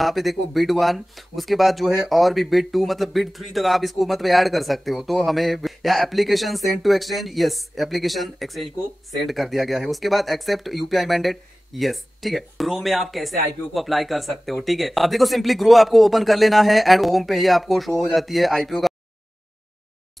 यहाँ पे देखो बिड वन उसके बाद जो है और भी बिड टू मतलब बिड थ्री तक आप इसको मतलब ऐड कर सकते हो। तो हमें या application send to exchange yes application exchange को सेंड कर दिया गया है। उसके बाद एक्सेप्ट यूपीआई मैंडेट यस ठीक है। ग्रो में आप कैसे आईपीओ को अप्लाई कर सकते हो, ठीक है। आप देखो सिंपली ग्रो आपको ओपन कर लेना है एंड होम पे ही आपको शो हो जाती है आईपीओ का।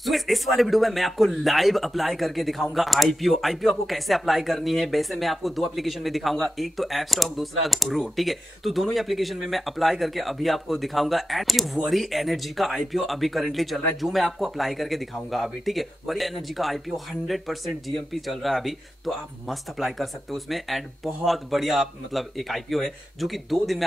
सो so, इस, वाले वीडियो में मैं आपको लाइव अप्लाई करके दिखाऊँगा आईपीओ आईपीओ आपको कैसे अप्लाई करनी है? वैसे मैं आपको दो एप्लीकेशन में दिखाऊँगा। एक तो एप स्टॉक दूसरा ग्रो ठीक है? तो दोनों ही एप्लीकेशन में मैं अप्लाई करके अभी आपको दिखाऊँगा। एंड की वरी एनर्जी का आईपीओ अभी करंटली चल रहा है जो मैं आपको अप्लाई करके दिखाऊँगा अभी ठीक है? वरी एनर्जी का आईपीओ हंड्रेड परसेंट जीएमपी चल रहा है अभी तो आप मस्त अप्लाई कर सकते हो उसमें। एंड बहुत बढ़िया मतलब एक आईपीओ है जो कि दो दिन में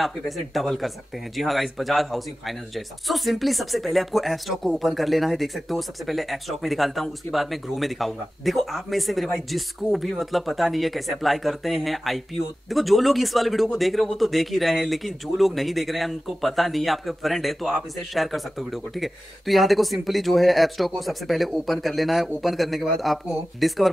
आपके पैसे डबल कर सकते हैं। जी हाँ बजाज हाउसिंग फाइनेंस जैसा। सो सिंपली सबसे पहले आपको एप स्टॉक को ओपन कर लेना है देख सकते हो। सबसे पहले एप स्टॉक में दिखाता हूँ, उसके बाद में ग्रो में दिखाऊँगा। देखो, आप में से मेरे भाई, जिसको भी मतलब पता नहीं है कैसे अप्लाई करते हैं आईपीओ देखो, जो लोग इस वाले वीडियो को देख रहे हो, वो तो देख ही रहे हैं, लेकिन जो लोग नहीं देख रहे हैं, उनको पता नहीं है, आपके फ्रेंड है तो आप इसे शेयर कर सकते हो वीडियो को, ठीक है? तो यहाँ देखो सिंपली जो है एप स्टॉक को सबसे पहले ओपन कर लेना है। ओपन करने के बाद आपको डिस्कवर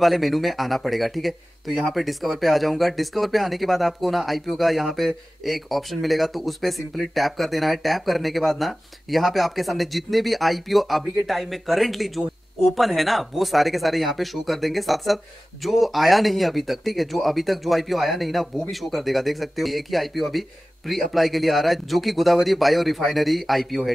वाले मेनू में आना पड़ेगा, ठीक है? तो यहाँ पे डिस्कवर पे आ जाऊँगा। डिस्कवर पे आने के बाद आपको ना आईपीओ का यहाँ पे एक ऑप्शन मिलेगा तो उस पर सिंपली टैप कर देना है। टैप करने के बाद ना यहाँ पे आपके सामने जितने भी आईपीओ अभी के टाइम में करेंटली जो ओपन है ना, वो सारे के सारे यहाँ पे शो कर देंगे। साथ साथ जो आया नहीं अभी तक, ठीक है? जो अभी तक जो आईपीओ आया नहीं ना, वो भी शो कर देगा। देख सकते हो, एक ही आईपीओ अभी प्री अप्लाई के लिए आ रहा है, जो कि गोदावरी बायो रिफाइनरी आईपीओ है।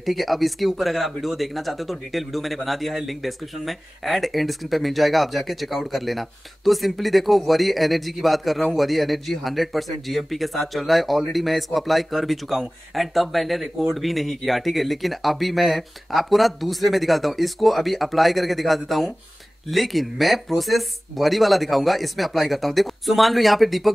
ठीक है, अब इसके ऊपर अगर आप वीडियो देखना चाहते हो तो डिटेल वीडियो मैंने बना दिया है, लिंक डिस्क्रिप्शन में एंड एंड स्क्रीन पे मिल जाएगा, आप जाके चेकआउट कर लेना। तो सिंपली देखो, वरी एनर्जी की बात कर रहा हूँ, वरी एनर्जी हंड्रेड जीएमपी के साथ चल रहा है। ऑलरेडी मैं इसको अप्लाई कर भी चुका हूँ एंड तब मैंने रिकॉर्ड भी नहीं किया, ठीक है। लेकिन अभी मैं आपको ना दूसरे में दिखाता हूँ, इसको अभी अप्लाई करके दिखा देता हूँ। लेकिन मैं प्रोसेस वरी वाला दिखाऊँगा, इसमें अप्लाई करता हूँ। देखो, सो मान लो यहाँ पे दीपक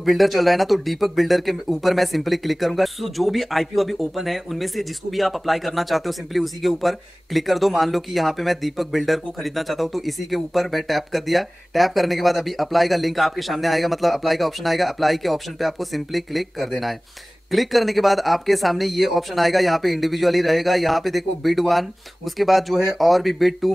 बिल्डर चल रहा है ना तो दीपक बिल्डर के ऊपर मैं सिंपली क्लिक करूँगा। सो जो भी आईपीओ अभी ओपन है, उनमें से जिसको भी आप अप्लाई करना चाहते हो सिंपली उसी के ऊपर क्लिक कर दो। मान लो कि यहाँ पे मैं दीपक बिल्डर को खरीदना चाहता हूँ तो इसी के ऊपर मैं टैप कर दिया। टैप करने के बाद अभी अप्लाई का लिंक आपके सामने आएगा मतलब अप्लाई का ऑप्शन आएगा। अप्लाई के ऑप्शन पे आपको सिंपली क्लिक कर देना है। क्लिक करने के बाद आपके सामने ये ऑप्शन आएगा, यहाँ पे इंडिविजुअली रहेगा, यहाँ पे देखो बिड वन उसके बाद जो है और भी बिड टू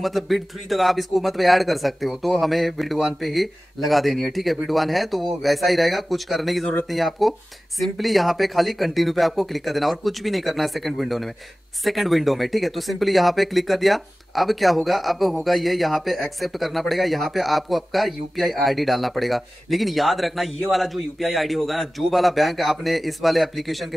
मतलब बिड थ्री तक आप इसको मतलब ऐड कर सकते हो तो हमें बिड वन पे ही लगा देनी है, ठीक है? बिड वन है तो वो वैसा ही रहेगा, कुछ करने की ज़रूरत नहीं है आपको सिंपली यहाँ पे खाली कंटिन्यू पे आपको क्लिक कर देना, और कुछ भी नहीं करना है सेकंड विंडो में सेकंड विंडो में, ठीक है? तो सिंपली यहाँ पे क्लिक कर दिया अब क्या होगा? अब होगा ये, यहाँ पे एक्सेप्ट करना पड़ेगा, यहाँ पे आपको आपका यूपीआई आईडी डालना पड़ेगा। लेकिन याद रखना, ये वाला जो यूपीआई आईडी होगा ना, जो वाला बैंक आपने इस वाले एप्लीकेशन के,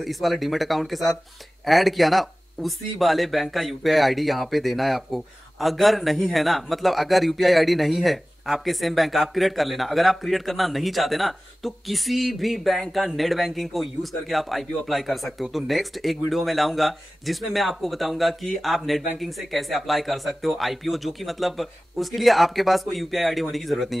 इस वाले डिमेट अकाउंट के साथ ऐड किया ना, उसी वाले बैंक का यूपीआई आईडी यहाँ पे देना है आपको। अगर नहीं है ना मतलब अगर यूपीआई आईडी नहीं है आपके सेम बैंक का, आप क्रिएट कर लेना। अगर आप क्रिएट करना नहीं चाहते ना तो किसी भी बैंक का नेट बैंकिंग को यूज़ करके आप आईपीओ अप्लाई कर सकते हो। तो नेक्स्ट एक वीडियो में लाऊँगा, जिसमें मैं आपको बताऊँगा कि आप नेट बैंकिंग से कैसे अप्लाई कर सकते हो आईपीओ जो कि मतलब उसके लिए आपके पास कोई यूपीआई आईडी होने की ज़रूरत नहीं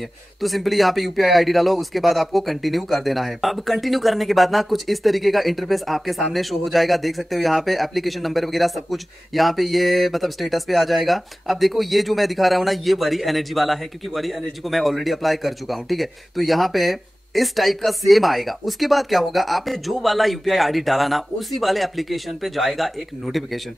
है। तो सिंपली यहाँ पे यूपीआई आईडी डालो, उसके बाद आपको कंटिन्यू कर देना है। अब कंटिन्यू करने के बाद ना, कुछ इस तरीके का इंटरफेस आपके सामने शो हो जाएगा। देख सकते हो यहाँ पे एप्लीकेशन नंबर वगैरह सब कुछ यहाँ पे ये मतलब स्टेटस पे आ जाएगा। अब देखो, ये जो मैं दिखा रहा हूँ ना, ये वरी एनर्जी वाला है, क्योंकि वरी एनर्जी को मैं ऑलरेडी अप्लाई कर चुका हूँ, ठीक है? तो यहाँ पे इस टाइप का सेम आएगा। उसके बाद क्या होगा? आपने जो वाला यूपीआई आईडी डाला ना, उसी वाले एप्लीकेशन पे जाएगा एक नोटिफिकेशन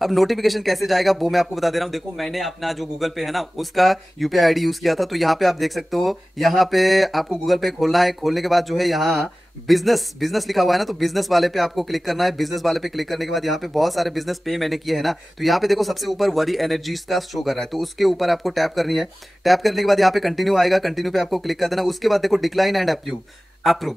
अब नोटिफिकेशन कैसे जाएगा, वो मैं आपको बता दे रहा हूँ। देखो, मैंने अपना जो गूगल पे है ना, उसका यूपीआई आईडी यूज़ किया था तो यहाँ पे आप देख सकते हो, यहाँ पे आपको गूगल पे खोलना है। खोलने के बाद जो है यहाँ बिज़नेस बिज़नेस लिखा हुआ है ना तो बिज़नेस वाले पे आपको क्लिक करना है। बिज़नेस वाले पे क्लिक करने के बाद यहाँ पे बहुत सारे बिज़नेस पे मैंने किए हैं ना। तो यहाँ पे देखो सबसे ऊपर वरी एनर्जीज का शो कर रहा है। तो उसके ऊपर आपको टैप करनी है। टैप करने के बाद यहाँ पे कंटिन्यू आएगा कंटिन्यू पे आपको क्लिक कर देना। उसके बाद देखो डिक्लाइन एंड अप्रूव अप्रूव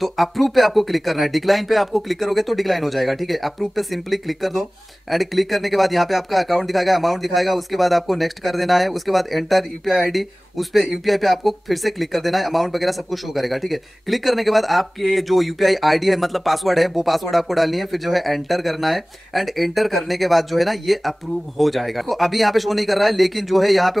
तो अप्रूव पे आपको क्लिक करना है। डिक्लाइन पे आपको क्लिक करोगे तो डिक्लाइन हो जाएगा, ठीक है? अप्रूव पे सिंपली क्लिक कर दो एंड क्लिक करने के बाद यहाँ पे आपका अकाउंट दिखाएगा अमाउंट दिखाएगा, उसके बाद आपको नेक्स्ट कर देना है, उसके बाद एंटर यूपीआई आईडी उस पर यूपीआई पे आपको फिर से क्लिक कर देना है अमाउंट वगैरह सब कुछ शो करेगा, ठीक है? क्लिक करने के बाद आपके जो यूपीआई आईडी है मतलब पासवर्ड है, वो पासवर्ड आपको डालनी है, फिर जो है एंटर करना है एंड एंटर करने के बाद जो है ना, ये अप्रूव हो जाएगा। तो अभी यहाँ पे शो नहीं कर रहा है, लेकिन जो है यहाँ पे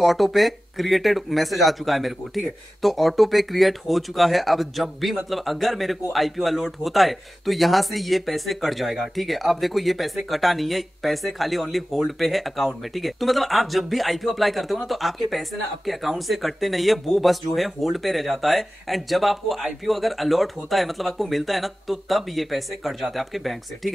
ऑटो पे क्रिएटेड मैसेज आ चुका है मेरे को, ठीक है? तो ऑटो पे क्रिएट हो चुका है। अब जब भी मतलब अगर मेरे को आईपीओ अलॉट होता है तो यहाँ से ये पैसे कट जाएगा, ठीक है? अब देखो, ये पैसे कटा नहीं है, पैसे खाली ओनली होल्ड पे है अकाउंट में, ठीक है? तो मतलब आप जब भी आईपीओ अप्लाई करते हो ना तो आपके पैसे ना आपके अकाउंट से कटते नहीं है, वो बस जो है होल्ड पे रह जाता है। एंड जब आपको आईपीओ अगर अलॉट होता है मतलब आपको मिलता है ना तो तब ये पैसे कट जाते हैं आपके बैंक से, ठीक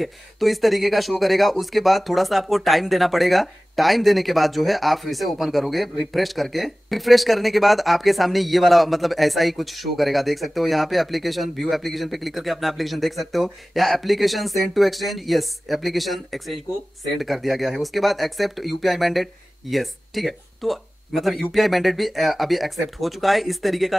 है? तो इस तरीके का शो करेगा। उसके बाद थोड़ा सा आपको टाइम देना पड़ेगा। टाइम देने के बाद जो है, आप फिर से ओपन करोगे, रिफ्रेश करके। रिफ्रेश करने के बाद आपके सामने ये वाला मतलब ऐसा ही कुछ शो करेगा, देख सकते हो। यहाँ पे एप्लीकेशन व्यू एप्लीकेशन पे क्लिक करके अपना एप्लीकेशन देख सकते हो। या application send to exchange yes application exchange को सेंड कर दिया गया है। उसके बाद एक्सेप्ट यूपीआई मैंडेट यस ठीक है। तो मतलब यूपीआई मैंडेट भी अभी एक्सेप्ट हो चुका है, इस तरीके का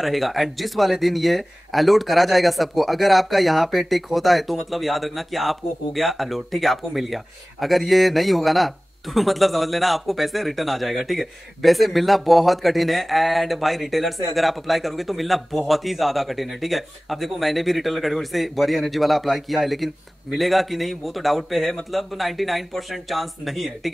रहेगा। एंड जिस वाले दिन ये अलॉट करा जाएगा सबको, अगर आपका यहाँ पे टिक होता है तो मतलब याद रखना कि आपको हो गया अलॉट ठीक है, आपको मिल गया। अगर ये नहीं होगा ना तो मतलब समझ लेना, आपको पैसे रिटर्न आ जाएगा, ठीक है? वैसे मिलना बहुत कठिन है एंड भाई रिटेलर से अगर आप अप्लाई करोगे तो मिलना बहुत ही ज़्यादा कठिन है, ठीक है? अब देखो, मैंने भी रिटेलर कैटेगरी से वरी एनर्जी वाला अप्लाई किया है, लेकिन मिलेगा कि नहीं, वो तो डाउट पे है मतलब 99 चांस नहीं है, ठीक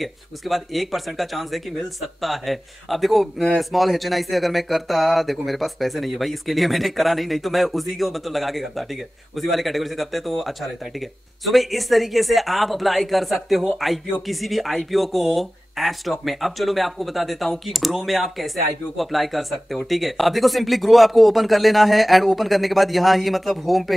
है? उसके बाद एक का चांस है कि मिल सकता है। अब देखो स्मॉल एच से अगर मैं करता, देखो, मेरे पास पैसे नहीं है भाई, इसके लिए मैंने करा नहीं नहीं तो मैं उसी को मतलब लगा के करता, ठीक है? उसी वाले कैटेगरी से करते तो अच्छा रहता है, ठीक है? सो भाई, इस तरीके से आप अप्लाई कर सकते हो आईपीओ किसी भी आईपीओ को ऐप स्टॉक में। अब चलो मैं आपको बता देता हूँ कि ग्रो में आप कैसे आईपीओ को अप्लाई कर सकते हो, ठीक है? अब देखो सिंपली ग्रो आपको ओपन कर लेना है एंड ओपन करने के बाद यहाँ ही मतलब होम पे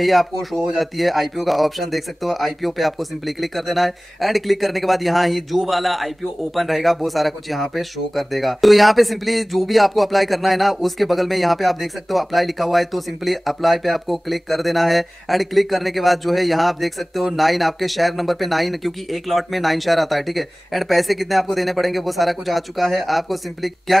ही आपको शो हो जाती है आईपीओ का ऑप्शन देख सकते हो। आईपीओ पे आपको सिंपली क्लिक कर देना है एंड क्लिक करने के बाद यहाँ ही जो वाला आईपीओ ओपन रहेगा, वो सारा कुछ यहाँ पे शो कर देगा। तो यहाँ पे सिंपली जो भी आपको अप्लाई करना है ना, उसके बगल में यहाँ पे आप देख सकते हो अप्लाई लिखा हुआ है तो सिंपली अप्लाई पे आपको क्लिक कर देना है एंड क्लिक करने के बाद जो है यहाँ आप देख सकते हो नाइन आपके शेयर नंबर पे नाइन क्योंकि एक लॉट में नाइन शेयर आता है, ठीक है? एंड पैसे कितने आपको देने पड़ेंगे वो सारा कुछ आ चुका है। आपको सिंपली क्या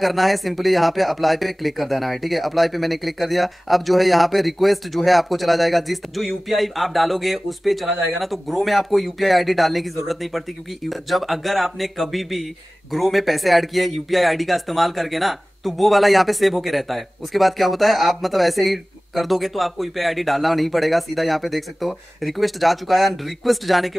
करना है? सिंपली यहाँ पे अप्लाई पे क्लिक कर देना है, ठीक है? अप्लाई पे मैंने क्लिक कर दिया। अब जो है यहाँ पे रिक्वेस्ट जो है आपको चला जाएगा। जिस जो यूपीआई आप डालोगे, उस पर चला जाएगा ना तो ग्रो में आपको यूपीआई आईडी डालने की ज़रूरत नहीं पड़ती, क्योंकि जब अगर आपने कभी भी ग्रो में पैसे ऐड किए यूपीआई आईडी का इस्तेमाल करके ना तो वो वाला यहाँ पे सेव होके रहता है। उसके बाद क्या होता है? आप मतलब ऐसे ही कर दोगे तो आपको यूपीआई आईडी डालना नहीं पड़ेगा। सीधा यहाँ पे देख सकते हो रिक्वेस्ट जा चुका है। रिक्वेस्ट जाने के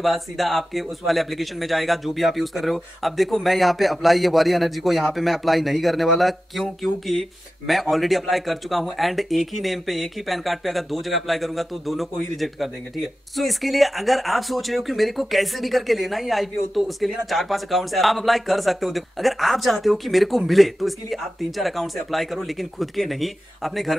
बाद सीधा आपके उस वाले एप्लीकेशन में जाएगा, जो भी आप यूज़ कर रहे हो। अब देखो, मैं यहाँ पे अप्लाई ये वारी एनर्जी को यहाँ पे मैं अप्लाई नहीं करने वाला। क्यों? क्योंकि मैं ऑलरेडी अप्लाई कर चुका हूँ एंड एक ही नेम पे, एक ही पैन कार्ड पे अगर दो जगह अप्लाई करूँगा तो दोनों को ही रिजेक्ट कर देंगे, ठीक है? सो इसके लिए अगर आप सोच रहे हो कि मेरे को कैसे भी करके लेना ही आईपीओ तो उसके लिए ना चार पाँच अकाउंट से आप अप्लाई कर सकते हो। देखो, अगर आप चाहते हो कि मेरे को मिले तो इसके लिए आप तीन चार अकाउंट से अप्लाई करो, लेकिन खुद के नहीं। अपने घर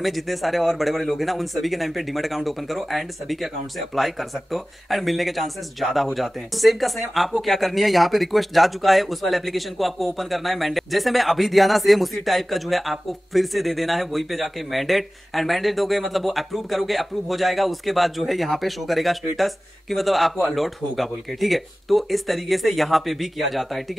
में जितने सारे और बड़े बड़े लोग हैं ना, उन सभी के टाइम पे डिमेट अकाउंट ओपन करो एंड सभी के अकाउंट से अप्लाई कर सकते हो एंड मिलने के चांसेस ज़्यादा हो जाते हैं। सेम का सेम आपको क्या करनी है? यहाँ पे रिक्वेस्ट जा चुका है, उस वाले एप्लीकेशन को आपको ओपन करना है मैंडेट जैसे मैं अभी दिया ना सेम उसी टाइप का जो है आपको फिर से दे देना है, वही पे जाके मैंडेट एंड मैंडेट दोगे मतलब वो अप्रूव करोगे अप्रूव हो जाएगा, उसके बाद जो है यहाँ पे शो करेगा स्टेटस कि मतलब आपको अलॉट होगा बोल के, ठीक है? तो इस तरीके से यहाँ पे भी किया जाता है, ठीक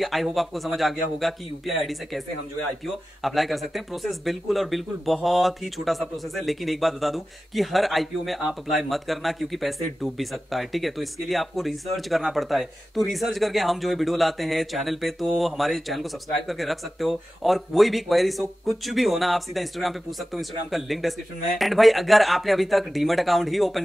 है? आई होप आपको समझ आ गया होगा कि यूपीआई आईडी से कैसे हम जो है आईपीओ अप्लाई कर सकते हैं। प्रोसेस बिल्कुल और बिल्कुल बहुत ही छोटा सा प्रोसेस है, लेकिन एक बात बता दूँ कि हर आईपीओ में आप अप्लाई मत करना क्योंकि पैसे डूब भी सकता है, ठीक है? तो इसके लिए आपको रिसर्च करना पड़ता है। तो रिसर्च करके हम जो वीडियो लाते हैं चैनल पे तो हमारे चैनल को सब्सक्राइब करके रख सकते हो। और कोई भी क्वेरीज हो, कुछ भी होना आप सीधा इंस्टाग्राम पे पूछ सकते हो। इंस्टाग्राम का लिंक डिस्क्रिप्शन में एंड भाई, अगर आपने अभी तक डीमेट अकाउंट ही ओपन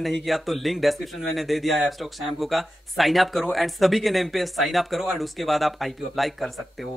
नहीं किया तो लिंक डिस्क्रिप्शन में दे दिया है एपस्टॉक शैम्पू का। साइन अप करो एंड सभी के नेम पे साइन अप करो एंड उसके बाद आप आईपीओ अप्लाई कर सकते हो।